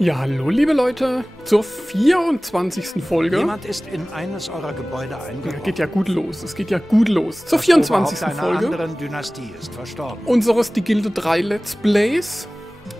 Ja, hallo liebe Leute, zur 24. Folge. Jemand ist in eines eurer Gebäude Ja, eingebrochen. geht ja gut los, es geht ja gut los. Zur Das 24. Oberhaupt einer Folge anderen Dynastie ist verstorben. unseres Die Gilde 3 Let's Plays.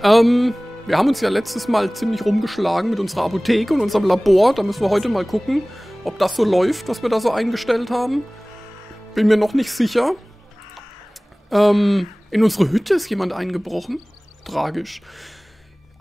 Ähm, wir haben uns ja letztes Mal ziemlich rumgeschlagen mit unserer Apotheke und unserem Labor. Da müssen wir heute mal gucken, ob das so läuft, was wir da so eingestellt haben. Bin mir noch nicht sicher. Ähm, in unsere Hütte ist jemand eingebrochen. Tragisch.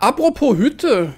Apropos Hütte.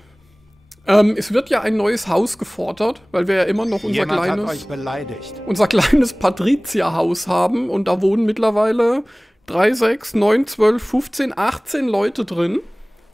Ähm, es wird ja ein neues Haus gefordert, weil wir ja immer noch unser Jemand hat kleines euch beleidigt. unser kleines Patrizierhaus haben und da wohnen mittlerweile 3, 6, 9, 12, 15, 18 Leute drin.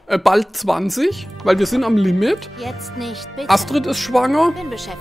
Äh, bald 20, weil wir sind am Limit. Jetzt nicht, bitte. Astrid ist schwanger.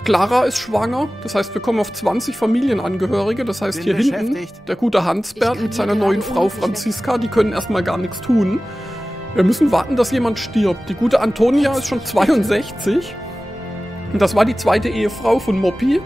Clara ist schwanger. Das heißt, wir kommen auf 20 Familienangehörige. Das heißt, Bin hier hinten der gute Hansbert mit seiner neuen Frau. Franziska, die können erstmal gar nichts tun. Wir müssen warten, dass jemand stirbt. Die gute Antonia ist schon 62. Und das war die zweite Ehefrau von Moppy.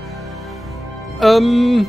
Ähm,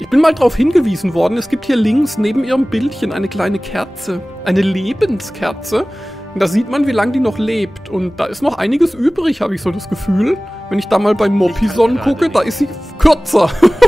ich bin mal darauf hingewiesen worden, es gibt hier links neben ihrem Bildchen eine kleine Kerze. Eine Lebenskerze. Und da sieht man, wie lange die noch lebt. Und da ist noch einiges übrig, habe ich so das Gefühl. Wenn ich da mal bei Moppison gucke, da ist sie kürzer.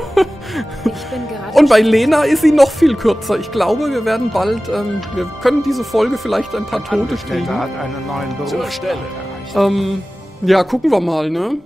Und bei Lena ist sie noch viel kürzer. Ich glaube, wir werden bald, ähm, wir können diese Folge vielleicht ein paar Tote kriegen. hat einen neuen Beruf Zur Stelle. erreicht. Ähm, ja, gucken wir mal, ne?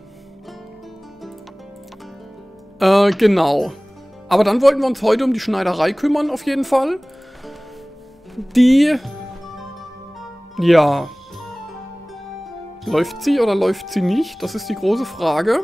Äh, genau. Aber dann wollten wir uns heute um die Schneiderei kümmern, auf jeden Fall. Die... Ja. Läuft sie oder läuft sie nicht? Das ist die große Frage.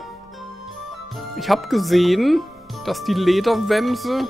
Ich habe gesehen, dass die Lederwämse...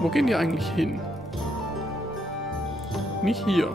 Wo gehen die eigentlich hin? Nicht hier.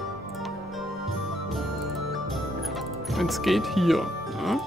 Wenn es geht, hier. Ja.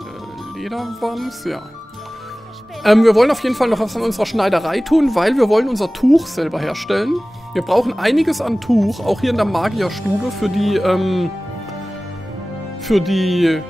Äh, Lederwams, ja. Ähm, wir wollen auf jeden Fall noch was an unserer Schneiderei tun, weil wir wollen unser Tuch selber herstellen. Wir brauchen einiges an Tuch, auch hier in der Magierstube für die, ähm, für die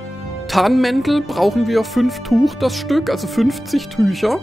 Tarnmäntel brauchen wir fünf Tuch das Stück, also 50 Tücher.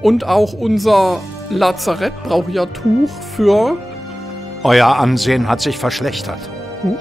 Und auch unser Lazarett braucht ja Tuch für Euer Ansehen hat sich verschlechtert. Huch,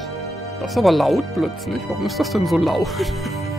das ist aber laut plötzlich. Warum ist das denn so laut?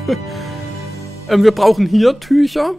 ähm, wir brauchen hier Tücher.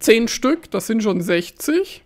Zehn Stück, das sind schon 60.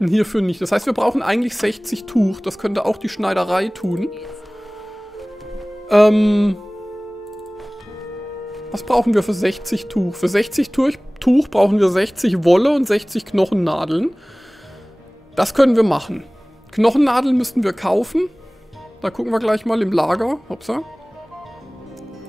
Und hierfür nicht. Das heißt, wir brauchen eigentlich 60 Tuch. Das könnte auch die Schneiderei tun. Ähm, was brauchen wir für 60 Tuch? Für 60 Tuch, Tuch brauchen wir 60 Wolle und 60 Knochennadeln. Das können wir machen. Knochennadeln müssten wir kaufen. Da gucken wir gleich mal im Lager. Hopsa.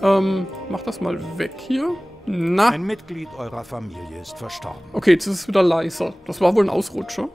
Ähm, mach das mal weg hier. Na, Ein Mitglied eurer Familie ist verstorben. okay, jetzt ist es wieder leiser. Das war wohl ein Ausrutscher.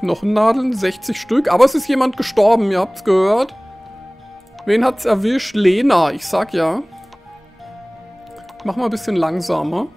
Knochennadeln, 60 Stück. Aber es ist jemand gestorben, ihr habt's gehört. Wen hat's erwischt? Lena, ich sag ja. Mach mal ein bisschen langsamer.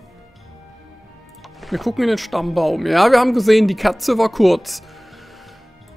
Wir gucken in den Stammbaum. Ja, wir haben gesehen, die Kerze war kurz.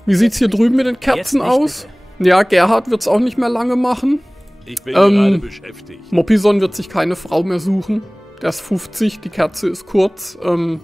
Wie sieht's hier drüben mit den Kerzen nicht, aus? Ja, Gerhard wird's auch nicht mehr lange machen. Ich bin Ähm, gerade beschäftigt. Moppison wird sich keine Frau mehr suchen. Der ist 50, die Kerze ist kurz. Ähm,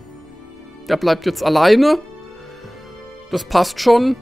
der bleibt jetzt alleine. Das passt schon.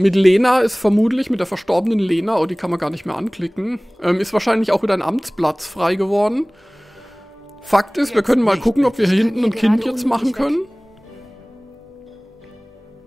Mit Lena ist vermutlich, mit der verstorbenen Lena, oh, die kann man gar nicht mehr anklicken, ähm, ist wahrscheinlich auch wieder ein Amtsplatz frei geworden. Fakt ist, wir Jetzt können mal gucken, ob wir hier hinten ein Kind jetzt machen können.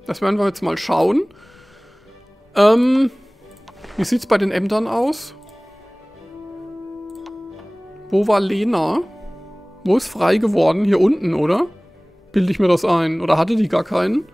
Das werden wir jetzt mal schauen. Ähm, wie sieht's bei den Ämtern aus? Wo war Lena? Wo ist frei geworden? Hier unten, oder? Bilde ich mir das ein? Oder hatte die gar keinen?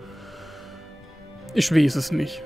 Ich weiß es nicht.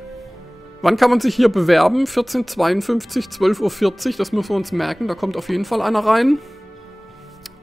Wann kann man sich hier bewerben? 14.52, 12.40 Uhr, das müssen wir uns merken. Da kommt auf jeden Fall einer rein.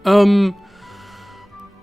Ähm,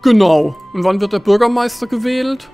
genau. Und wann wird der Bürgermeister gewählt?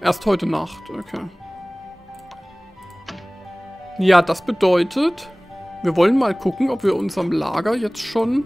Erst heute Nacht, okay. Ja, das bedeutet, wir wollen mal gucken, ob wir unserem Lager jetzt schon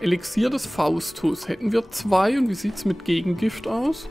Elixier des Faustus. Hätten wir zwei und wie sieht's mit Gegengift aus?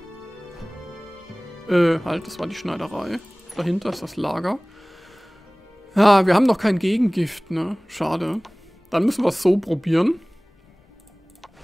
Äh, halt, das war die Schneiderei. Dahinter ist das Lager. Ja, wir haben noch kein Gegengift, ne? Schade. Dann müssen wir es so probieren.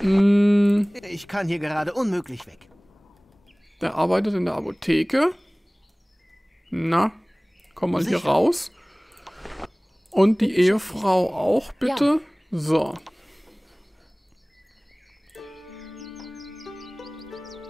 Mm, Ich kann hier gerade unmöglich weg. Der arbeitet in der Apotheke. Na, komm mal hier Sicher. raus. Und die Ehefrau auch, bitte. So.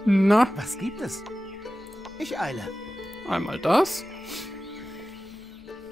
Na, Was gibt es? Ich eile. Einmal das.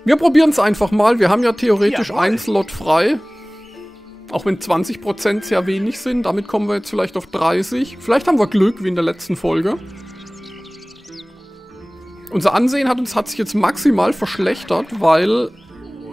Wir probieren es einfach mal. Wir haben ja theoretisch Jawohl. ein Slot frei. Auch wenn 20% sehr wenig sind. Damit kommen wir jetzt vielleicht auf 30. Vielleicht haben wir Glück, wie in der letzten Folge. Unser Ansehen hat uns hat sich jetzt maximal verschlechtert, weil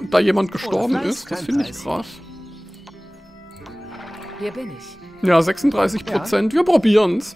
da jemand gestorben Fleiß, ist. Das finde ich krass. Hier bin ich. Ja, 36 Prozent. Wir probieren's.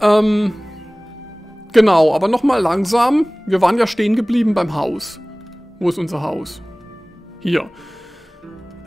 Ähm, genau, aber nochmal langsam. Wir waren ja stehen geblieben beim Haus. Wo ist unser Haus? Hier.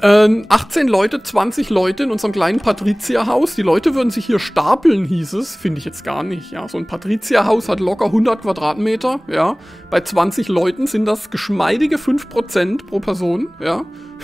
Ähm, 18 Leute, 20 Leute in unserem kleinen Patrizierhaus. Die Leute würden sich hier stapeln, hieß es. Finde ich jetzt gar nicht, ja. So ein Patrizierhaus hat locker 100 Quadratmeter, ja. Bei 20 Leuten sind das geschmeidige 5% pro Person, ja.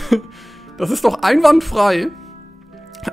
Das ist doch einwandfrei.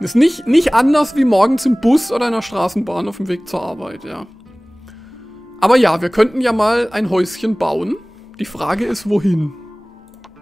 Ist nicht, nicht anders wie morgens im Bus oder in der Straßenbahn auf dem Weg zur Arbeit, ja. Aber ja, wir könnten ja mal ein Häuschen bauen. Die Frage ist, wohin?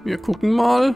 Wir gucken mal.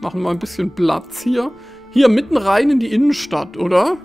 Machen mal ein bisschen Platz hier. Hier mitten rein in die Innenstadt, oder?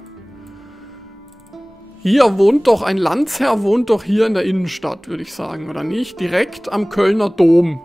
Hier wohnt doch, ein Landsherr wohnt doch hier in der Innenstadt, würde ich sagen, oder nicht? Direkt am Kölner Dom.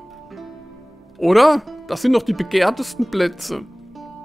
Oder? Das sind doch die begehrtesten Plätze.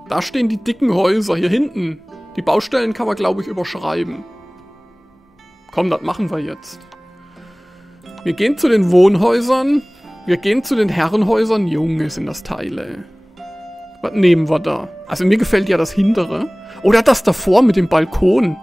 Da stehen die dicken Häuser hier hinten. Die Baustellen kann man, glaube ich, überschreiben. Komm, das machen wir jetzt. Wir gehen zu den Wohnhäusern. Wir gehen zu den Herrenhäusern. Junge, sind das Teile. Was nehmen wir da? Also mir gefällt ja das hintere. Oder das davor mit dem Balkon.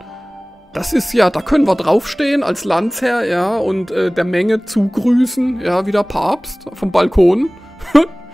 Das ist ja, da können wir draufstehen als Landsherr, ja, und äh, der Menge zugrüßen, ja, wie der Papst vom Balkon.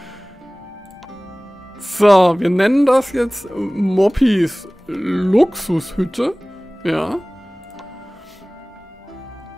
So, wir nennen das jetzt Moppis Luxushütte. Ja.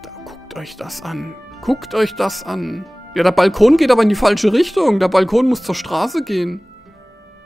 Da guckt euch das an. Guckt euch das an. Ja, der Balkon geht aber in die falsche Richtung. Der Balkon muss zur Straße gehen.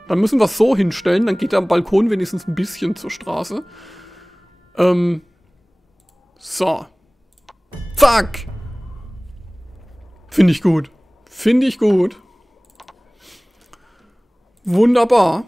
Dann müssen wir es so hinstellen. Dann geht der Balkon wenigstens ein bisschen zur Straße. Ähm. So. Zack. Finde ich gut. Finde ich gut. Wunderbar.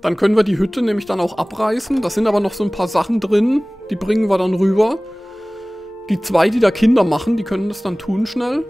Dann können wir die Hütte nämlich dann auch abreißen. Da sind aber noch so ein paar Sachen drin. Die bringen wir dann rüber. Die zwei, die da Kinder machen, die können das dann tun schnell.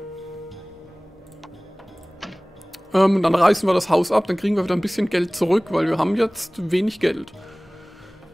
Ähm, und dann reißen wir das Haus ab. Dann kriegen wir wieder ein bisschen Geld zurück, weil wir haben jetzt wenig Geld.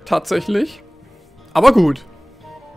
Tatsächlich. Aber gut.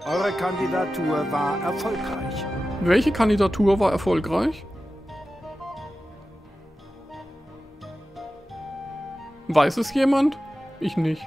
Eure Kandidatur war erfolgreich. Welche Kandidatur war erfolgreich? Weiß es jemand? Ich nicht.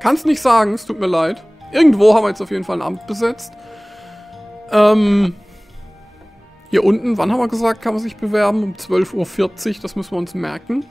Kann's nicht sagen, es tut mir leid. Irgendwo haben wir jetzt auf jeden Fall ein Amt besetzt. Ähm, hier unten, wann haben wir gesagt, kann man sich bewerben? Um 12.40 Uhr, das müssen wir uns merken.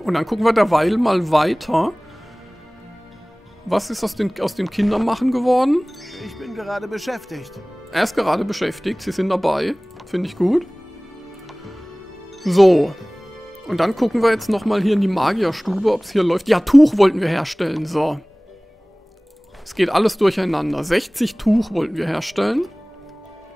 Und dann gucken wir derweil mal weiter. Was ist aus, den, aus dem Kindermachen geworden? Ich bin gerade beschäftigt. Er ist gerade beschäftigt. Sie sind dabei. Finde ich gut. So. Und dann gucken wir jetzt nochmal hier in die Magierstube, ob es hier läuft. Ja, Tuch wollten wir herstellen. So. Es geht alles durcheinander. 60 Tuch wollten wir herstellen.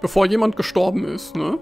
Bevor jemand gestorben ist, ne?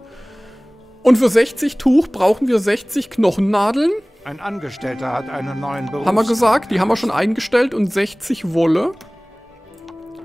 Und für 60 Tuch brauchen wir 60 Knochennadeln. Ein Angestellter hat einen neuen Beruf. Haben wir gesagt. Die haben wir schon eingestellt. Und 60 Wolle.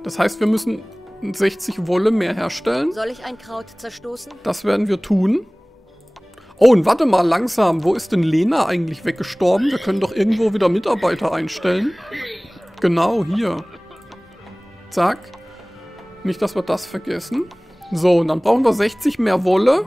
Das heißt, wir müssen 60 Wolle mehr herstellen. Soll ich ein Kraut zerstoßen? Das werden wir tun. Oh, und warte mal, langsam. Wo ist denn Lena eigentlich weggestorben? Wir können doch irgendwo wieder Mitarbeiter einstellen. Genau, hier. Zack. Nicht, dass wir das vergessen. So, und dann brauchen wir 60 mehr Wolle.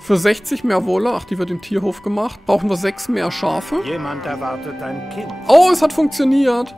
Für 60 mehr Wolle, ach, die wird im Tierhof gemacht, brauchen wir 6 mehr Schafe. Jemand erwartet ein Kind. Oh, es hat funktioniert.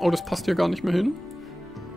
Oh, das passt hier gar nicht mehr hin.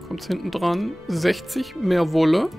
Kommt's hinten dran. 60 mehr Wolle.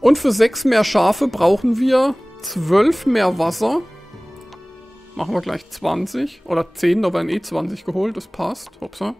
Und für 6 mehr Schafe brauchen wir 12 mehr Wasser. Machen wir gleich 20. Oder 10, da werden eh 20 geholt. Das passt. Hopsa.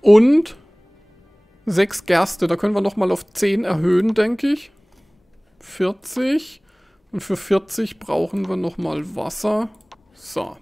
Und 6 Gerste. Da können wir nochmal auf 10 erhöhen, denke ich. 40. Und für 40 brauchen wir nochmal Wasser. So.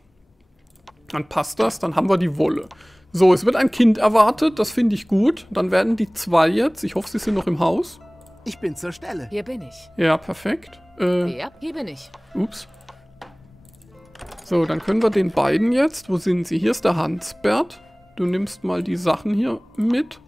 Dann passt das, dann haben wir die Wolle. So, es wird ein Kind erwartet, das finde ich gut. Dann werden die zwei jetzt, ich hoffe, sie sind noch im Haus. Ich bin zur Stelle. Hier bin ich. Ja, perfekt. Äh, Ja, hier bin ich. ups. So, dann können wir den beiden jetzt, wo sind sie? Hier ist der Hansbert. Du nimmst mal die Sachen hier mit.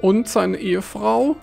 Und seine Ehefrau.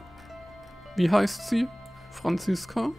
Wie heißt sie? Franziska.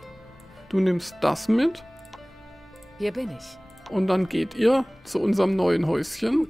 Du nimmst das mit. Hier bin ich. Und dann geht ihr zu unserem neuen Häuschen.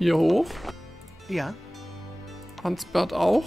Hier hoch. Ja, Hansbert auch.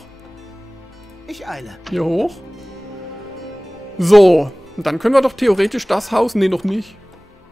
Ich eile. Hier hoch. So. Und dann können wir doch theoretisch das Haus... Nee, noch nicht.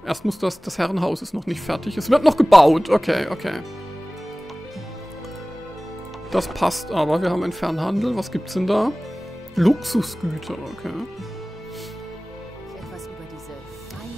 Erst muss das... Das Herrenhaus ist noch nicht fertig. Es wird noch gebaut. Okay, okay. Das passt aber. Wir haben einen Fernhandel. Was gibt's denn da? Luxusgüter, okay.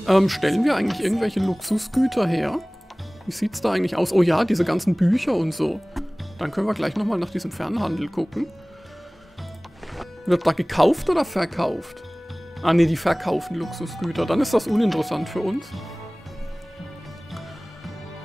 Ähm, stellen wir eigentlich irgendwelche Luxusgüter her? Wie sieht's da eigentlich aus? Oh ja, diese ganzen Bücher und so. Dann können wir gleich nochmal nach diesem Fernhandel gucken. Wird da gekauft oder verkauft? Ah ne, die verkaufen Luxusgüter. Dann ist das uninteressant für uns.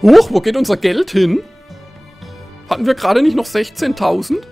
Huch, wo geht unser Geld hin? Hatten wir gerade nicht noch 16.000?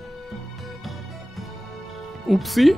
Upsi.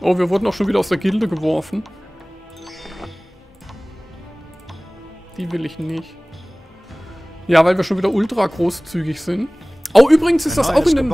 Oh, wir wurden auch schon wieder aus der Gilde geworfen. Die will ich nicht. Ja, weil wir schon wieder ultra großzügig sind. Oh, übrigens ist das auch den...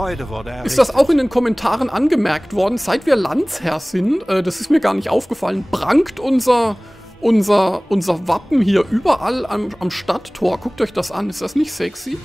Ist das auch in den Kommentaren angemerkt worden, seit wir Landsherr sind, äh, das ist mir gar nicht aufgefallen, prangt unser, unser, unser Wappen hier überall am, am Stadttor. Guckt euch das an, ist das nicht sexy?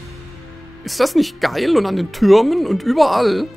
Ist das nicht geil? Und an den Türmen und überall.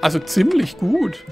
Also ziemlich gut.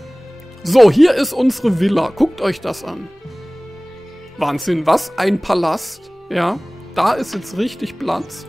So, hier ist unsere Villa. Guckt euch das an. Wahnsinn, was ein Palast. Ja, da ist jetzt richtig Platz.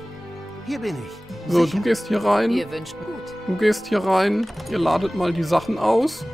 Hier bin ich. So, Sicher. du gehst hier rein. Ihr wünscht gut. Du gehst hier rein, ihr ladet mal die Sachen aus.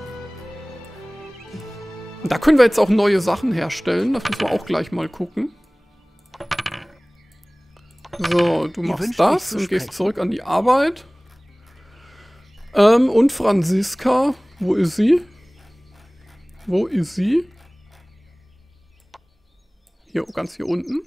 Und da können wir jetzt auch neue Sachen herstellen. Das müssen wir auch gleich mal gucken. So, du machst das und gehst zurück an die Arbeit. Ähm, und Franziska, wo ist sie? Wo ist sie? Hier, ganz hier unten.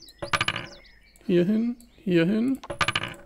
Hierhin, hierhin.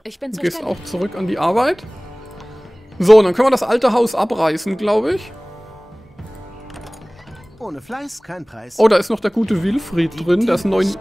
Ich bin Du gehst auch zurück an die Arbeit. So, dann können wir das alte Haus abreißen, glaube ich. Ohne Fleiß kein Preis. Oh, da ist noch der gute Wilfried drin. Der ist neun.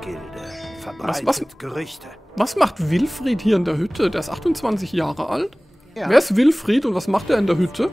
Was- was- Gerüchte. Was macht Wilfried hier in der Hütte? Der ist 28 Jahre alt. ja. Wer ist Wilfried und was macht er in der Hütte?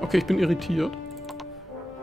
Okay, ich bin irritiert.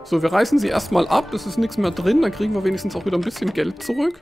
So, wir reißen sie erstmal ab. Es ist nichts mehr drin. Dann kriegen wir wenigstens auch wieder ein bisschen Geld zurück.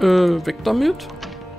Äh, weg damit.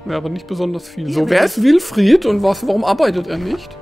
Ja, aber nicht besonders viel. Hier So, wer ist Wilfried und was, warum arbeitet er nicht?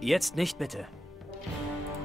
Jetzt nicht bitte.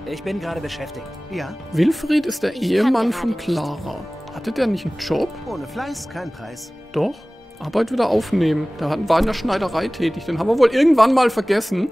Ich bin gerade beschäftigt. Ja, Wilfried ist der Ich Ehemann von nicht. Clara. Hatte der nicht einen Job? ohne Fleiß kein Preis. Doch. Arbeit wieder aufnehmen. Der hat- war in der Schneiderei tätig. Den haben wir wohl irgendwann mal vergessen.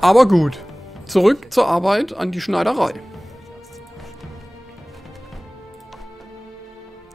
Aber gut. Zurück zur Arbeit an die Schneiderei.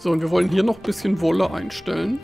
So, und wir wollen hier noch ein bisschen Wolle einstellen.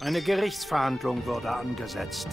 Eine Gerichtsverhandlung wurde angesetzt.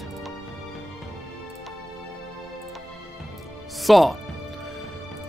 So.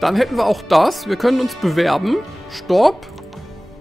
Dann hätten wir auch das. Wir können uns bewerben. Stopp.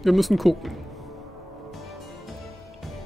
Wir müssen gucken.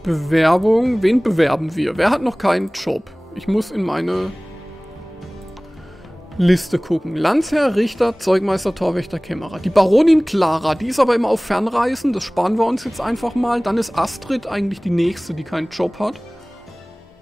Bewerbung. Wen bewerben wir? Wer hat noch keinen Job? Ich muss in meine Liste gucken. Landsherr, Richter, Zeugmeister, Torwächter, Kämmerer. Die Baronin Clara, die ist aber immer auf Fernreisen. Das sparen wir uns jetzt einfach mal. Dann ist Astrid eigentlich die nächste, die keinen Job hat.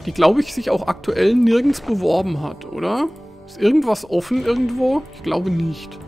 Die, glaube ich, sich auch aktuell nirgends beworben hat, oder? Ist irgendwas offen irgendwo? Ich glaube nicht.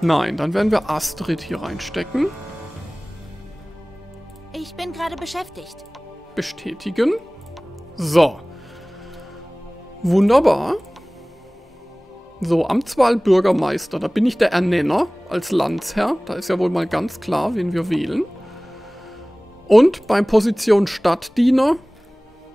Nein, dann werden wir Astrid hier reinstecken. Ich bin gerade beschäftigt. Bestätigen. So. Wunderbar. So, Amtswahl Bürgermeister. Da bin ich der Ernenner als Landsherr. Da ist ja wohl mal ganz klar, wen wir wählen. Und bei Position Stadtdiener.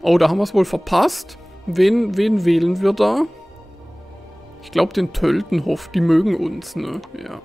Oh, da haben wir es wohl verpasst. Wen, wen wählen wir da? Ich glaube den Töltenhof. Die mögen uns, ne? Ja.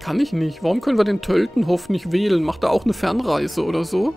Kann ich nicht. Warum können wir den Töltenhof nicht wählen? Macht er auch eine Fernreise oder so?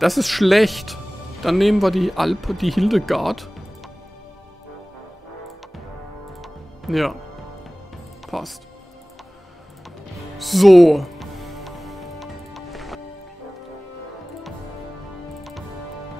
Das ist schlecht. Dann nehmen wir die Alp, die Hildegard. Ja. Passt. So.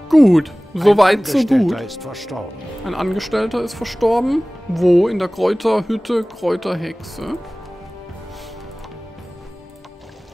Gut. Soweit, so gut. Ist verstorben. Ein Angestellter ist verstorben. Wo? In der Kräuterhütte Kräuterhexe.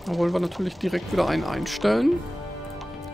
Da wollen wir natürlich direkt wieder einen einstellen.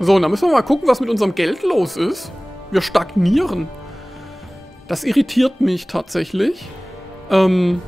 So, und dann müssen wir mal gucken, was mit unserem Geld los ist. Wir stagnieren. Das irritiert mich tatsächlich. Ähm...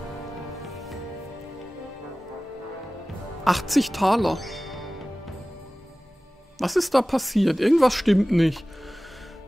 80 Taler. Was ist da passiert? Irgendwas stimmt nicht.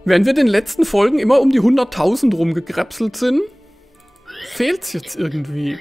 Während wir in den letzten Folgen immer um die 100.000 rumgegrepselt sind, fehlt es jetzt irgendwie.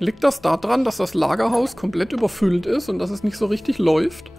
Liegt das daran, dass das Lagerhaus komplett überfüllt ist und dass es nicht so richtig läuft?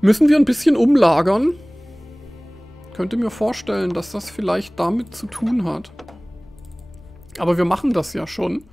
Müssen wir ein bisschen umlagern? Könnte mir vorstellen, dass das vielleicht damit zu tun hat. Aber wir machen das ja schon.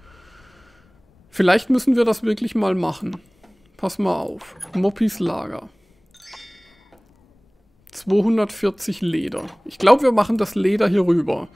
Vielleicht müssen wir das wirklich mal machen. Pass mal auf. Moppis Lager. 240 Leder. Ich glaube, wir machen das Leder hier rüber.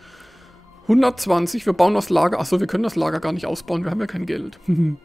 120, wir bauen das Lager. Achso, wir können das Lager gar nicht ausbauen, wir haben ja kein Geld.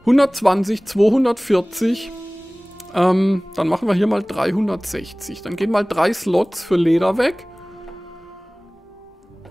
120, 240. Ähm, dann machen wir hier mal 360. Dann gehen mal drei Slots für Leder weg.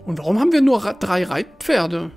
Und warum haben wir nur drei Reitpferde?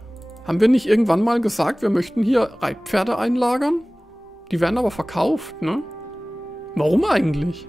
Haben wir nicht irgendwann mal gesagt, wir möchten hier Reitpferde einlagern? Die werden aber verkauft, ne? Warum eigentlich?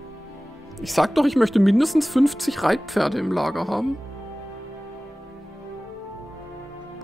Ich sag doch, ich möchte mindestens 50 Reitpferde im Lager haben.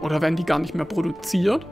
Oder werden die gar nicht mehr produziert?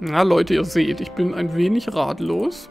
Na Leute, ihr seht, ich bin ein wenig ratlos.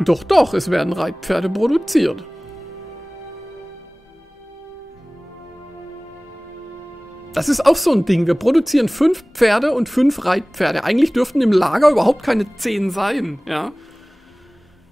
Doch, doch, es werden Reitpferde produziert. Das ist auch so ein Ding. Wir produzieren fünf Pferde und fünf Reitpferde. Eigentlich dürften im Lager überhaupt keine zehn sein, ja.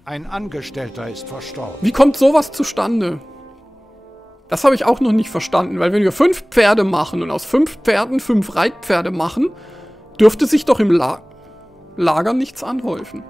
Ein Angestellter ist verstorben. Wie kommt sowas zustande? Das habe ich auch noch nicht verstanden, weil wenn wir fünf Pferde machen und aus fünf Pferden fünf Reitpferde machen, dürfte sich doch im La Lager nichts anhäufen.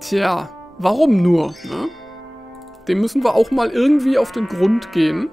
Tja, warum nur? Ne? Dem müssen wir auch mal irgendwie auf den Grund gehen.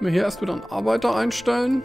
Mir hier erst wieder einen Arbeiter einstellen.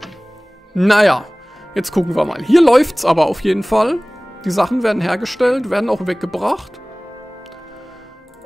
Naja, jetzt gucken wir mal. Hier läuft es aber auf jeden Fall. Die Sachen werden hergestellt, werden auch weggebracht.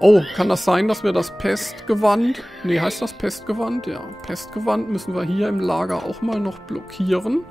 Oh, kann das sein, dass wir das Pestgewand... Ne, heißt das Pestgewand? Ja, Pestgewand müssen wir hier im Lager auch mal noch blockieren.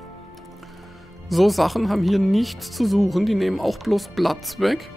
So Sachen haben hier nichts zu suchen. Die nehmen auch bloß Platz weg.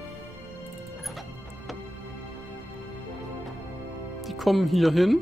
Die kommen hier hin.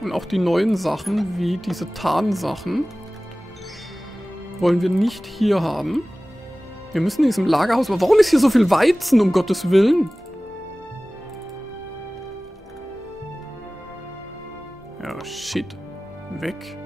Und auch die neuen Sachen, wie diese Tarnsachen, wollen wir nicht hier haben. Wir müssen in diesem Lagerhaus... Warum ist hier so viel Weizen, um Gottes Willen? Ja, shit. Weg.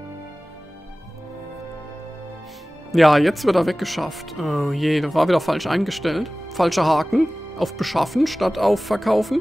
Ja, jetzt wird er weggeschafft. Oh je, das war wieder falsch eingestellt. Falscher Haken. Auf Beschaffen statt auf Verkaufen.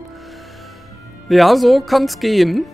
Ja, so kann's gehen.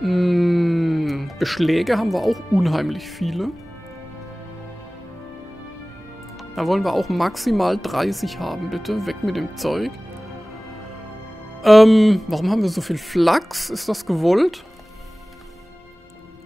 Hm, Beschläge haben wir auch unheimlich viele. Da wollen wir auch maximal 30 haben, bitte. Weg mit dem Zeug. Ähm, warum haben wir so viel Flachs? Ist das gewollt?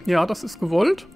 Ja, das ist gewollt.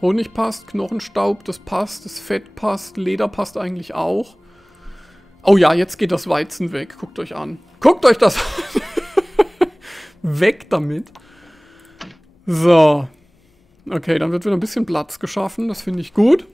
Honig passt, Knochenstaub, das passt, das Fett passt, Leder passt eigentlich auch. Oh ja, jetzt geht das Weizen weg. Guckt euch an. Guckt euch das an. Weg damit. So. Okay, dann wird wieder ein bisschen Platz geschaffen. Das finde ich gut.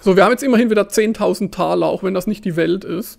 So, wir haben jetzt immerhin wieder 10.000 Taler, auch wenn das nicht die Welt ist.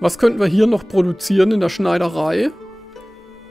Was könnten wir hier noch produzieren in der Schneiderei?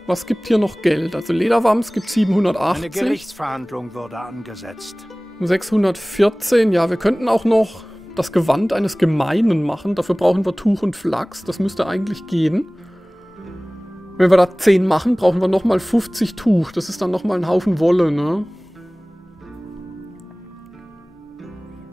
Was gibt hier noch Geld? Also Lederwams gibt 780. Eine Gerichtsverhandlung wurde angesetzt. 614, ja, wir könnten auch noch das Gewand eines Gemeinen machen. Dafür brauchen wir Tuch und Flachs. Das müsste eigentlich gehen. Wenn wir da 10 machen, brauchen wir nochmal 50 Tuch. Das ist dann nochmal ein Haufen Wolle, ne?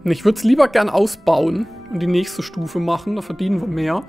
Ich würde es lieber gern ausbauen und die nächste Stufe machen. Da verdienen wir mehr.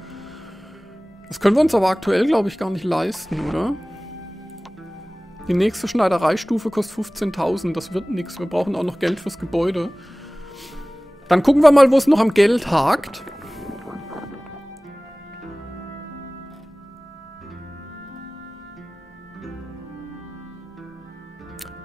Das können wir uns aber aktuell, glaube ich, gar nicht leisten, oder? Die nächste Schneidereistufe kostet 15.000. Das wird nichts. Wir brauchen auch noch Geld fürs Gebäude. Dann gucken wir mal, wo es noch am Geld hakt.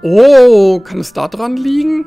Oh, kann es da dran liegen?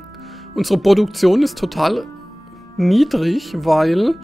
Unsere Produktion ist total niedrig, weil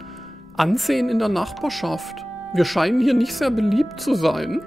Ansehen in der Nachbarschaft. Wir scheinen hier nicht sehr beliebt zu sein.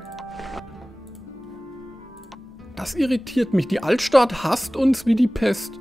Das irritiert mich. Die Altstadt hasst uns wie die Pest.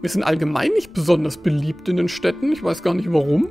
Wir sind allgemein nicht besonders beliebt in den Städten. Ich weiß gar nicht warum.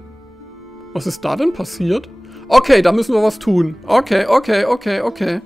Was ist da denn passiert? Okay, da müssen wir was tun. Okay, okay, okay, okay.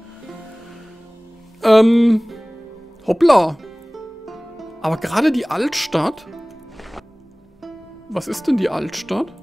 Ähm, Hoppla. Aber gerade die Altstadt. Was ist denn die Altstadt?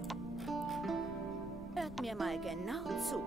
Hört mir mal genau zu.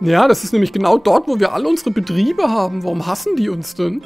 Ja, das ist nämlich genau dort, wo wir alle unsere Betriebe haben. Warum hassen die uns denn?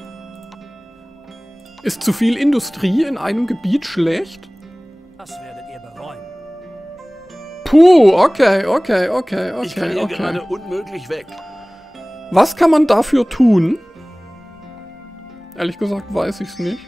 Ist zu viel Industrie in einem Gebiet schlecht? Das werdet ihr bereuen. Puh, okay, okay, okay, okay. Ich kann hier okay. gerade unmöglich weg. Was kann man dafür tun? Ehrlich gesagt weiß ich es nicht.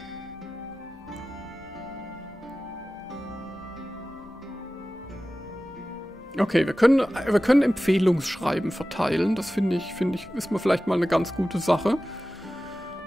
Okay, wir können, wir können Empfehlungsschreiben verteilen. Das finde ich, finde ich, ist mir vielleicht mal eine ganz gute Sache.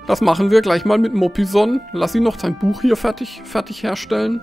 Das machen wir gleich mal mit Mopison. Lass ihn noch sein Buch hier fertig, fertig herstellen.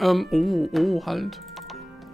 Ähm, oh, oh, halt.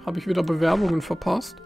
Habe ich wieder Bewerbungen verpasst.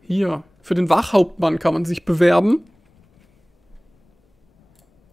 Hier, für den Wachhauptmann kann man sich bewerben.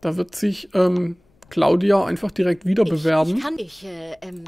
Da wird sich ähm, Claudia einfach direkt wieder bewerben. Ich kann, ich äh, ähm,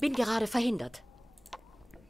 bin gerade verhindert.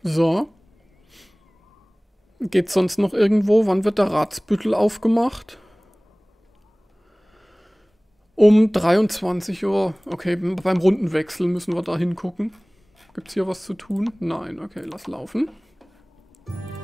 So. Geht sonst noch irgendwo? Wann wird der Ratsbüttel aufgemacht? Um 23 Uhr. Okay, beim Rundenwechsel müssen wir da hingucken. Gibt es hier was zu tun? Nein, okay, lass laufen.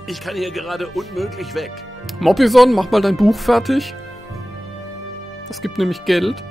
Ich kann hier gerade unmöglich weg. Mopison, mach mal dein Buch fertig. Das gibt nämlich Geld.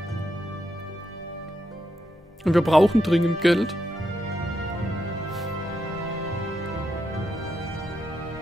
Und wir brauchen dringend Geld.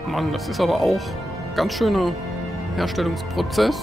Mann, das ist aber auch ganz schöner Herstellungsprozess.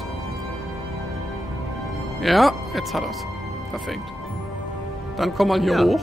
Ja, jetzt hat er's. Perfekt. Dann komm mal hier ja. hoch.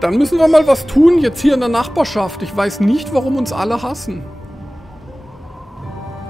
Dann müssen wir mal was tun jetzt hier in der Nachbarschaft. Ich weiß nicht, warum uns alle hassen.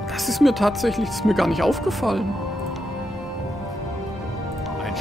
Das ist mir tatsächlich, das ist mir gar nicht aufgefallen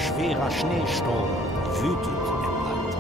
schwerer Schneesturm wütet im Land.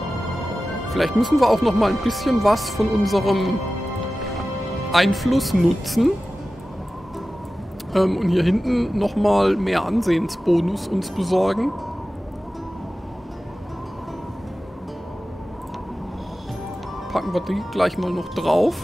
Vielleicht müssen wir auch noch mal ein bisschen was von unserem Einfluss nutzen. Ähm, und hier hinten noch mal mehr Ansehensbonus uns besorgen. Packen wir die gleich mal noch drauf.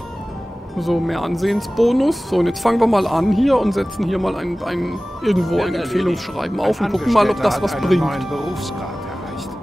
So, mehr Ansehensbonus. So, und jetzt fangen wir mal an hier und setzen hier mal ein, ein irgendwo ein Empfehlungsschreiben auf und gucken mal, ob das was bringt.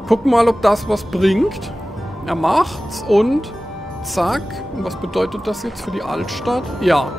Gucken mal, ob das was bringt. Er macht's und zack. Und was bedeutet das jetzt für die Altstadt? Ja.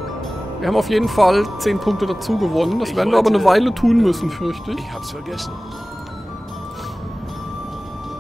Wir haben auf jeden Fall 10 Punkte dazu gewonnen. Das ich werden wir aber eine Weile tun müssen, fürchte ich. Ich hab's vergessen.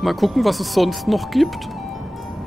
Mal gucken, was es sonst noch gibt.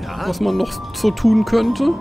Ja. Was man noch so tun könnte.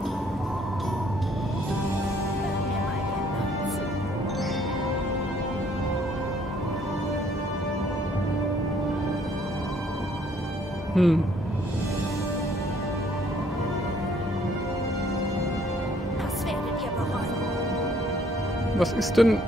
Was ist denn,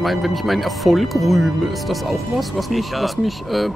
mein, wenn ich meinen Erfolg rühme, ist das auch was, was mich, was mich äh,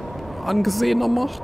angesehener macht?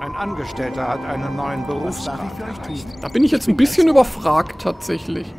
Ein Angestellter hat einen neuen Berufsgrad Da bin ich jetzt ein bisschen überfragt tatsächlich.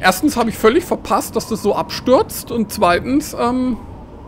Erstens habe ich völlig verpasst, dass das so abstürzt und zweitens ähm,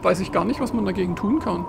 weiß ich gar nicht, was man dagegen tun kann.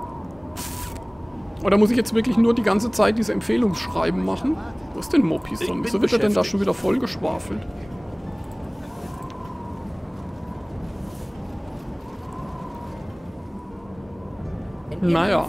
Oder muss ich jetzt wirklich nur die ganze Zeit diese Empfehlungsschreiben machen? Wo ist denn Mopison? Wieso wird er denn da schon wieder vollgeschwafelt? Naja.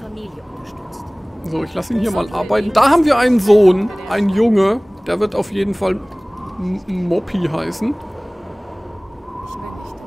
So, ich lasse ihn hier mal arbeiten. Da haben wir einen Sohn, einen Junge. Der wird auf jeden Fall Moppy heißen.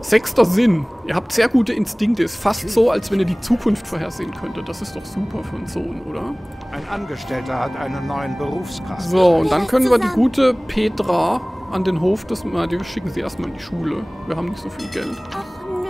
Sechster Sinn. Ihr habt sehr gute Instinkte. Ist fast so, als wenn ihr die Zukunft vorhersehen könntet. Das ist doch super für einen Sohn, oder? Ein Angestellter hat einen neuen Berufsgrad. So, und dann können wir die gute Petra an den Hof des... Na, die schicken sie erstmal in die Schule. Wir haben nicht so viel Geld. Ach nö.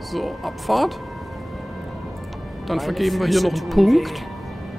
So, Abfahrt. Dann vergeben wir hier noch einen Punkt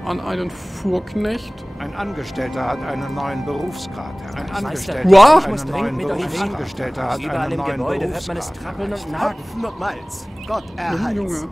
an einen Fuhrknecht. Ein Angestellter hat einen neuen Berufsgrad. Ein Angestellter Wow. hat ich muss einen dringend neuen mit euch reden. Berufsgrad. Angestellter hat Überall einen im neuen Gebäude hört man es Berufsgrad. trappeln und nagen. Und Malz. Gott Junge, erhalt's. Junge.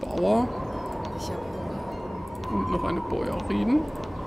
Bauer. Und noch eine Bäuerin.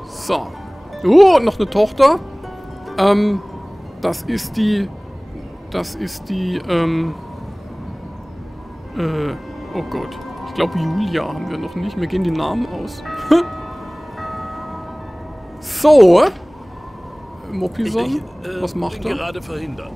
So. Oh, und noch eine Tochter. Ähm, das ist die... Das ist die, ähm... Äh, oh Gott. Ich glaube, Julia haben wir noch nicht. Mir gehen die Namen aus. so. Moppison, Ich, äh, was macht bin er? gerade verhindert.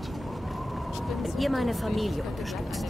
Wenn ihr meine Familie unterstützt,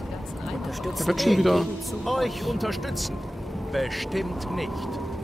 unterstützt Er wird schon wieder, Euch unterstützen? Bestimmt nicht.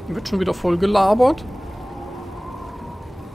wird schon wieder voll gelabert.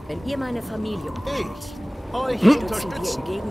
Wenn ihr meine Familie Ich. Gegenzug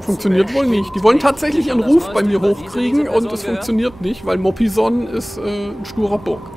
Funktioniert wohl nicht. Die wollen tatsächlich ihren Ruf bei mir hochkriegen und es funktioniert nicht, weil Moppison ist äh, ein sturer Bock.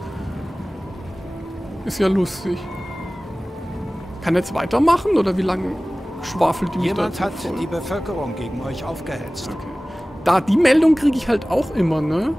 Ist ja lustig. Kann er jetzt weitermachen oder wie lange schwafelt die mich Jemand hat voll? die Bevölkerung gegen euch aufgehetzt. Okay. Da, die Meldung kriege ich halt auch immer, ne?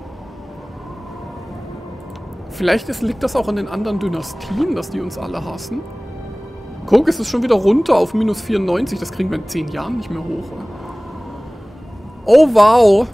Vielleicht ist, liegt das auch an den anderen Dynastien, dass die uns alle hassen. Guck, es ist schon wieder runter auf minus 94. Das kriegen wir in 10 Jahren nicht mehr hoch. Oh, wow.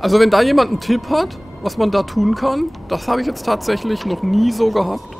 Also wenn da jemand einen Tipp hat, was man da tun kann, das habe ich jetzt tatsächlich noch nie so gehabt.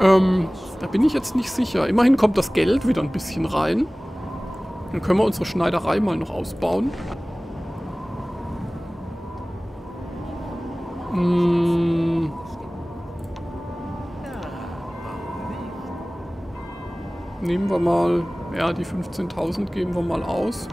Ähm, da bin ich jetzt nicht sicher. Immerhin kommt das Geld wieder ein bisschen rein. Dann können wir unsere Schneiderei mal noch ausbauen. Hm. Nehmen wir mal, ja, die 15.000 geben wir mal aus.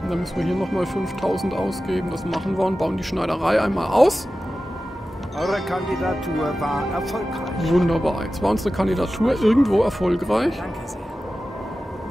Und dann müssen wir hier nochmal 5.000 ausgeben. Das machen wir und bauen die Schneiderei einmal aus. Eure Kandidatur war erfolgreich. Wunderbar. Jetzt war unsere Kandidatur irgendwo erfolgreich. Danke sehr.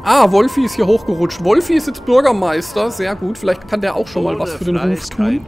Ah, Wolfi ist hier hochgerutscht. Wolfi ist jetzt Bürgermeister. Sehr gut. Vielleicht kann der auch schon mal was für den Ruf tun.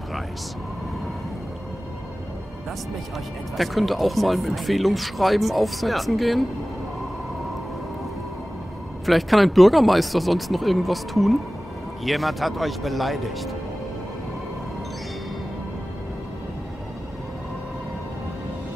Der könnte auch mal ein Empfehlungsschreiben aufsetzen gehen. Vielleicht kann ein Bürgermeister sonst noch irgendwas tun. Jemand hat euch beleidigt.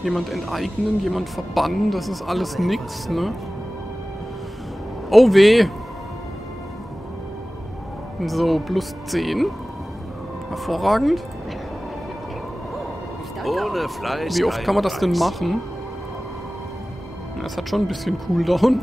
Jemand enteignen, jemand verbannen, das ist alles nix, ne? Oh weh. So, plus 10. Hervorragend. Ohne Fleiß Wie oft kann man das denn machen? Na, Es hat schon ein bisschen Cooldown.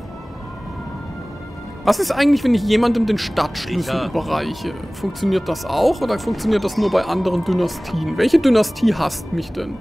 Was ist eigentlich, wenn ich jemandem den Stadtschlüssel überreiche? Funktioniert das auch oder funktioniert das nur bei anderen Dynastien? Welche Dynastie hasst mich denn?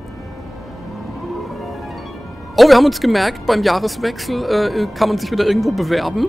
Oh, wir haben uns gemerkt, beim Jahreswechsel äh, kann man sich wieder irgendwo bewerben.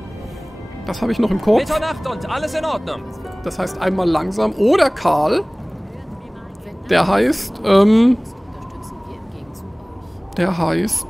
Das habe ich noch im Kopf. Mitternacht und alles in Ordnung. Das heißt einmal langsam. Oder Karl. Der heißt, ähm, unterstützen wir im Gegenzug euch. Der heißt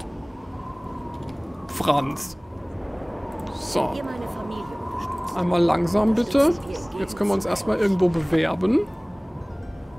Franz. So, einmal langsam bitte. Jetzt können wir uns erstmal irgendwo bewerben.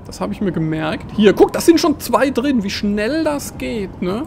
Das habe ich mir gemerkt. Hier, guck, das sind schon zwei drin. Wie schnell das geht, ne?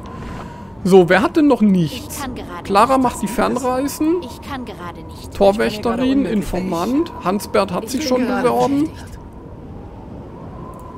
So, wer hat denn noch Ich nichts? Clara macht die Fernreisen. Ich kann gerade nicht. Torwächterin, Informant. Hansbert hat Ich sich schon beworben.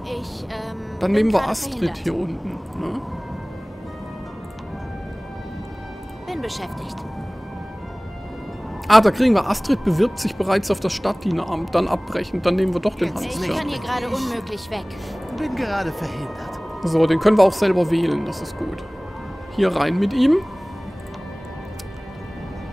ähm, Dann nehmen wir Astrid hier unten. Ne? Bin beschäftigt. Ah, da kriegen wir Astrid bewirbt sich bereits auf das Stadtdieneramt. Dann abbrechen. Dann nehmen wir doch den Jetzt Ich kann hier gerade unmöglich weg. Bin gerade verhindert. So, den können wir auch selber wählen, das ist gut. Hier rein mit ihm.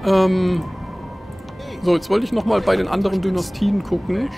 Ähm, so, jetzt wollte ich nochmal bei den anderen Dynastien gucken.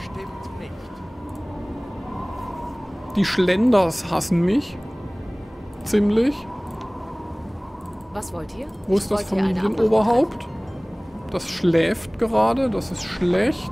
Die Schlenders hassen mich. Ziemlich. Was wollt ihr? Wo ist das Familienoberhaupt? Das schläft gerade, das ist schlecht.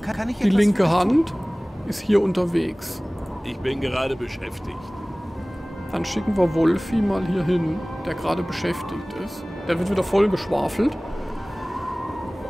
Kann, kann ich Die linke? Hand ist hier unterwegs. Ich bin gerade beschäftigt. Dann schicken wir Wolfi mal hier hin, der gerade beschäftigt ist. Der wird wieder voll geschwafelt.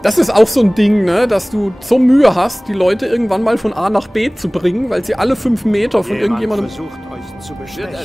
Das ist auch so ein Ding, ne, dass du so Mühe hast, die Leute irgendwann mal von A nach B zu bringen, weil sie alle fünf Meter von Jemand irgendjemandem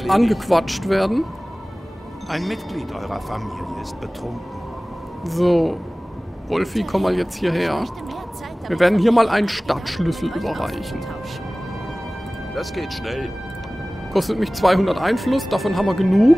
angequatscht werden. Ein Mitglied eurer Familie ist betrunken. So. Wolfi, komm mal jetzt hierher. Wir werden hier mal einen Stadtschlüssel überreichen. Das geht schnell. Kostet mich 200 Einfluss, davon haben wir genug.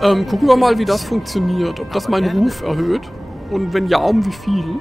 Ähm, gucken wir mal, wie das funktioniert. Ob das meinen Ruf erhöht. Und wenn ja, um wie viel.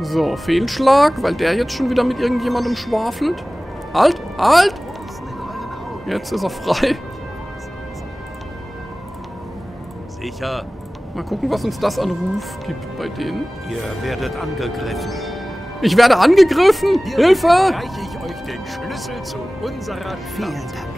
So, Fehlschlag, weil der jetzt schon wieder mit irgendjemandem schwafelt. Halt, halt! Jetzt ist er frei. Sicher. Mal gucken, was uns das an Ruf gibt bei denen. Ihr werdet angegriffen. Ich werde angegriffen! Hilfe! Reiche ich euch den Schlüssel zu unserer Vielen Stadt. Dank.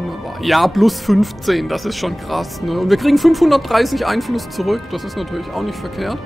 Wunderbar. Ja, plus 15, das ist schon krass, ne? Und wir kriegen 530 Einfluss zurück, das ist natürlich auch nicht verkehrt.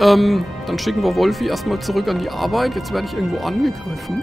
Ähm, dann schicken wir Wolfi erstmal zurück an die Arbeit. Jetzt werde ich irgendwo angegriffen.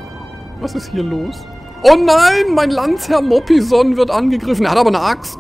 Was ist hier los? Oh nein, mein Landsherr Moppison wird angegriffen. Er hat aber eine Axt.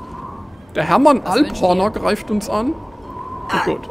Der Hermann Alphorner greift uns an. Oh Gott.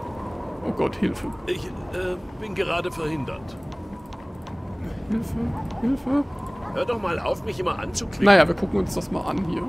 Oh Gott, Hilfe. Ich äh, bin gerade verhindert. Hilfe, Hilfe. Hör doch mal auf, mich immer anzuklicken. Naja, wir gucken uns das mal an hier.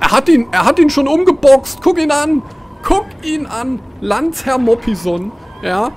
Er hat ihn, er hat ihn schon umgeboxt. Guck ihn an. Guck ihn an. Landsherr Moppison. Ja.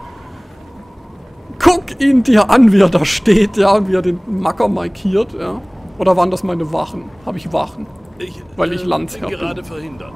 Guck ihn dir an, wie er da steht, ja, und wie er den Macker markiert, ja. Oder waren das meine Wachen? Habe ich Wachen? Ich, weil ich äh, Landsherr bin gerade verhindert.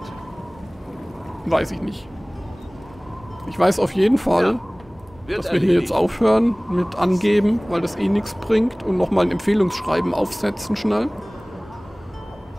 Weiß ich nicht. Ich weiß auf jeden Fall, Wird dass wir hier jetzt aufhören mit angeben, weil das eh nichts bringt und nochmal ein Empfehlungsschreiben aufsetzen schnell.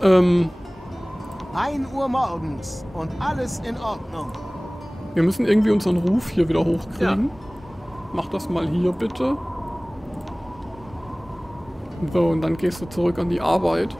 Ähm, 1 Uhr morgens und alles in Ordnung. Wir müssen irgendwie unseren Ruf hier wieder hochkriegen. Mach das mal hier bitte. So, und dann gehst du zurück an die Arbeit.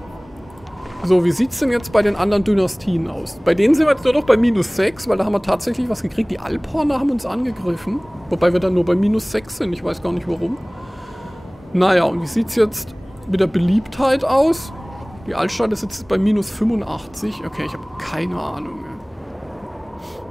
So, wie sieht's denn jetzt bei den anderen Dynastien aus? Bei denen sind wir jetzt nur noch bei minus 6, weil da haben wir tatsächlich was gekriegt. Die Alphorner haben uns angegriffen. Wobei wir dann nur bei minus 6 sind. Ich weiß gar nicht warum. Naja, und wie sieht's jetzt mit der Beliebtheit aus? Die Altstadt ist jetzt bei minus 85. Okay, ich habe keine Ahnung.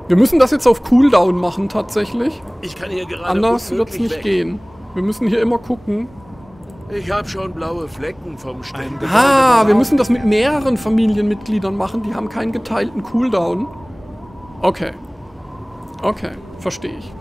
Wir müssen das jetzt auf Cooldown machen tatsächlich. Ich kann hier gerade Anders wird's unmöglich nicht weg. gehen. Wir müssen hier immer gucken. Ich habe schon blaue Flecken vom Ständer. Ah, wir müssen das mit mehreren Familienmitgliedern machen. Die haben keinen geteilten Cooldown. Okay. Okay, verstehe ich.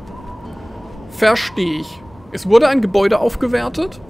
Verstehe ich. Es wurde ein Gebäude aufgewertet.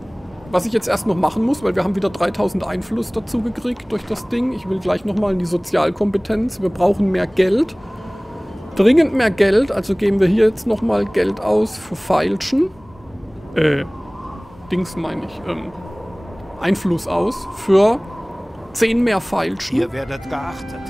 Was ich jetzt erst noch machen muss, weil wir haben wieder 3000 Einfluss dazu gekriegt durch das Ding. Ich will gleich nochmal in die Sozialkompetenz. Wir brauchen mehr Geld. Dringend mehr Geld. Also geben wir hier jetzt nochmal Geld aus für Feilschen. Äh, Dings meine ich. Ähm, Einfluss aus für 10 mehr Feilschen. Ihr werdet geachtet.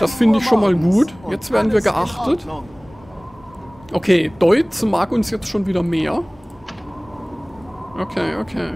Das finde ich schon mal gut. Jetzt werden wir geachtet. Okay, Deutz mag uns jetzt schon wieder mehr. Okay, okay.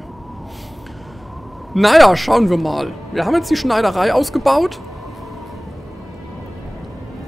Naja, schauen wir mal. Wir haben jetzt die Schneiderei ausgebaut.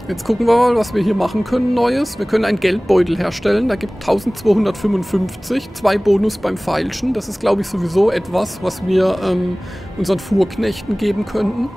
Jetzt gucken wir mal, was wir hier machen können Neues. Wir können einen Geldbeutel herstellen. Da gibt 1255. Zwei Bonus beim Feilschen. Das ist, glaube ich, sowieso etwas, was wir ähm, unseren Fuhrknechten geben könnten.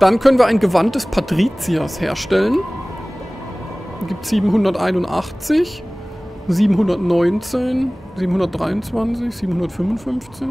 Dann können wir ein Gewand des Patriziers herstellen. Gibt 781, 719, 723, 755.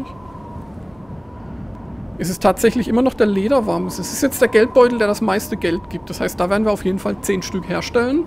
Es ist tatsächlich immer noch der Lederwams. Es ist jetzt der Geldbeutel, der das meiste Geld gibt. Das heißt, da werden wir auf jeden Fall 10 Stück herstellen.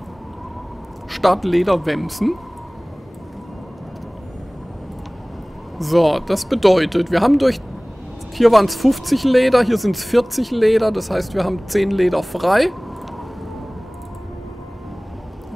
Statt Lederwämsen. So, das bedeutet, wir haben durch... Hier waren es 50 Leder, hier sind es 40 Leder. Das heißt, wir haben 10 Leder frei.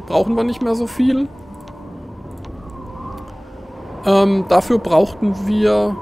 Brauchen wir nicht mehr so viel. Ähm, dafür brauchten wir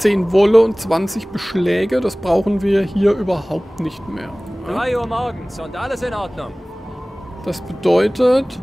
10 Wolle und 20 Beschläge. Das brauchen wir hier überhaupt nicht mehr. 3 Uhr morgens und alles in Ordnung. Das bedeutet...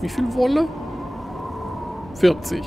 Wie viel Wolle? 40.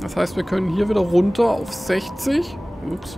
Das heißt, wir können hier wieder runter auf 60. Ups.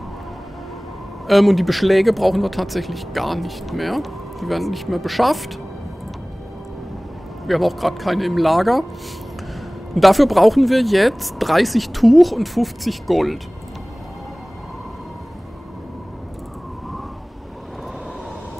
Ähm, und die Beschläge brauchen wir tatsächlich gar nicht mehr. Die werden nicht mehr beschafft. Wir haben auch gerade keine im Lager. Und dafür brauchen wir jetzt 30 Tuch und 50 Gold.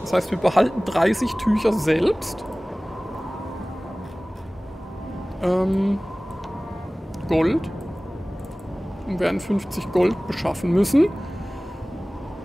Das heißt, wir behalten 30 Tücher selbst. Ähm, Gold. Und werden 50 Gold beschaffen müssen.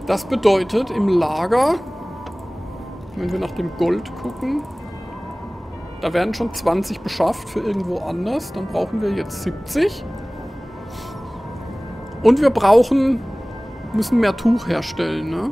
Das bedeutet, im Lager, wenn wir nach dem Gold gucken, da werden schon 20 beschafft für irgendwo anders. Dann brauchen wir jetzt 70. Und wir brauchen, müssen mehr Tuch herstellen, ne?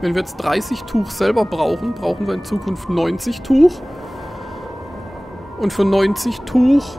Wenn wir jetzt 30 Tuch selber brauchen, brauchen wir in Zukunft 90 Tuch. Und für 90 Tuch,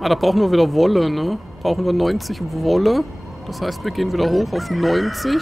ah, da brauchen wir wieder Wolle, ne? Brauchen wir 90 Wolle. Das heißt, wir gehen wieder hoch auf 90.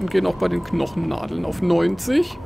Und gehen auch bei den Knochennadeln auf 90.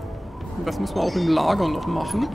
Und das müssen wir auch im Lager noch machen.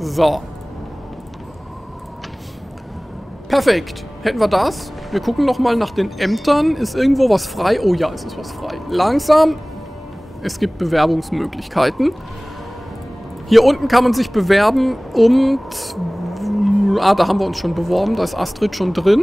So. Perfekt. Hätten wir das. Wir gucken nochmal nach den Ämtern. Ist irgendwo was frei? Oh ja, es ist was frei. Langsam. Es gibt Bewerbungsmöglichkeiten. Hier unten kann man sich bewerben um... Ah, da haben wir uns schon beworben. Da ist Astrid schon drin.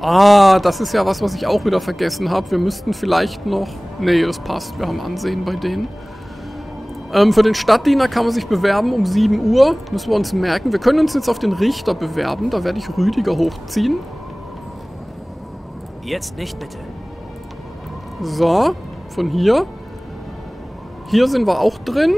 Ah, das ist ja was, was ich auch wieder vergessen habe. Wir müssten vielleicht noch... Nee, das passt. Wir haben Ansehen bei denen. Ähm, für den Stadtdiener kann man sich bewerben um 7 Uhr. Müssen wir uns merken. Wir können uns jetzt auf den Richter bewerben. Da werde ich Rüdiger hochziehen. Jetzt nicht, bitte. So, von hier. Hier sind wir auch drin.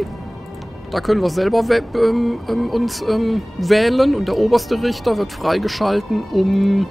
Da können wir selber ähm, ähm, uns ähm, wählen und der oberste Richter wird freigeschalten um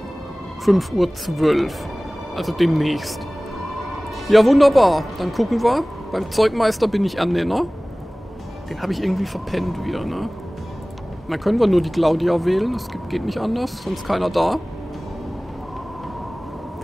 5.12 Uhr. Also demnächst. Ja, wunderbar. Dann gucken wir. Beim Zeugmeister bin ich Ernenner. Den habe ich irgendwie verpennt wieder, ne? Dann können wir nur die Claudia wählen. Das geht nicht anders, sonst keiner da.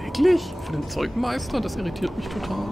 Wirklich? Für den Zeugmeister? Das irritiert mich total.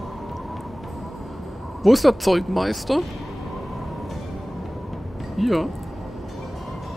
Wo ist der Zeugmeister? Hier.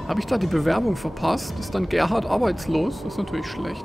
Habe ich da die Bewerbung verpasst? Ist dann Gerhard arbeitslos? Das ist natürlich schlecht.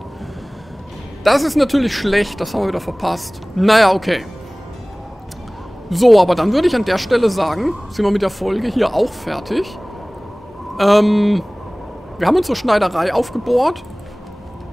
Das ist natürlich schlecht. Das haben wir wieder verpasst. Naja, okay. So, aber dann würde ich an der Stelle sagen, sind wir mit der Folge hier auch fertig. Ähm, wir haben unsere Schneiderei aufgebohrt.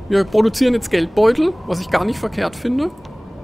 Wir produzieren jetzt Geldbeutel, was ich gar nicht verkehrt finde.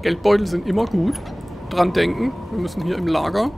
Geldbeutel sind immer gut. Dran denken, wir müssen hier im Lager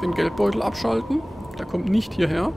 den Geldbeutel abschalten. Der kommt nicht hierher.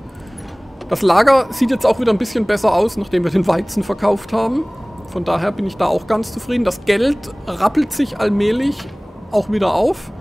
Das Lager sieht jetzt auch wieder ein bisschen besser aus, nachdem wir den Weizen verkauft haben. Von daher bin ich da auch ganz zufrieden. Das Geld rappelt sich allmählich auch wieder auf.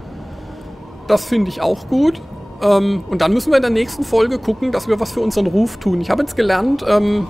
Das finde ich auch gut. Ähm, und dann müssen wir in der nächsten Folge gucken, dass wir was für unseren Ruf tun. Ich habe jetzt gelernt, ähm,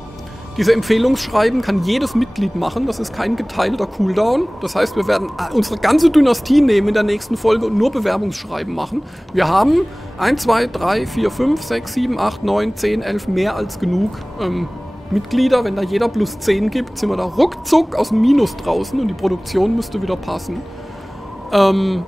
diese Empfehlungsschreiben kann jedes Mitglied machen. Das ist kein geteilter Cooldown. Das heißt, wir werden unsere ganze Dynastie nehmen in der nächsten Folge und nur Bewerbungsschreiben machen. Wir haben 1, 2, 3, 4, 5, 6, 7, 8, 9, 10, 11, mehr als genug ähm, Mitglieder. Wenn da jeder plus 10 gibt, sind wir da ruckzuck aus dem Minus draußen und die Produktion müsste wieder passen. Ähm,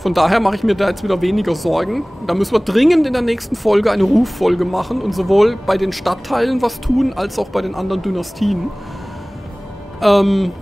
von daher mache ich mir da jetzt wieder weniger Sorgen. Da müssen wir dringend in der nächsten Folge eine Ruffolge machen und sowohl bei den Stadtteilen was tun, als auch bei den anderen Dynastien. Ähm,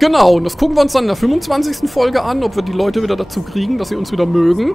genau, und das gucken wir uns dann in der 25. Folge an, ob wir die Leute wieder dazu kriegen, dass sie uns wieder mögen.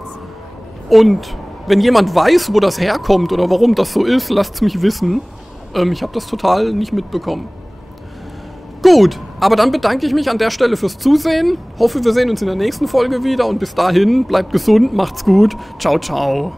Und wenn jemand weiß, wo das herkommt oder warum das so ist, lasst es mich wissen. Ähm, ich habe das total nicht mitbekommen. Gut, aber dann bedanke ich mich an der Stelle fürs Zusehen. Hoffe, wir sehen uns in der nächsten Folge wieder und bis dahin bleibt gesund, macht's gut. Ciao, ciao.